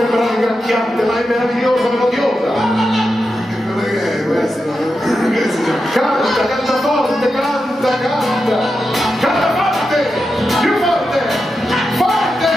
sembra ingracchiante, ma è meravigliosa, melodiosa. Canta, canta forte, canta, canta. Canta forte, più forte, forte,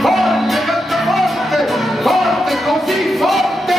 forte, canta forte, forte, così forte.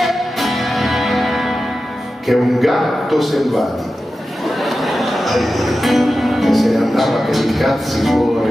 Che un gatto selvatico che se ne andava per i cazzi fuori.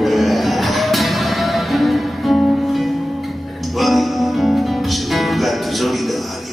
Un gatto solitario.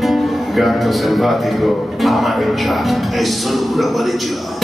Un gatto selvatico amareggiato. E sono pure amareggiato.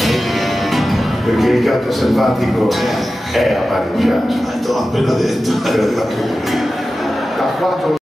perché il gatto selvatico è amareggiato Ma t'ho appena detto. Da quattro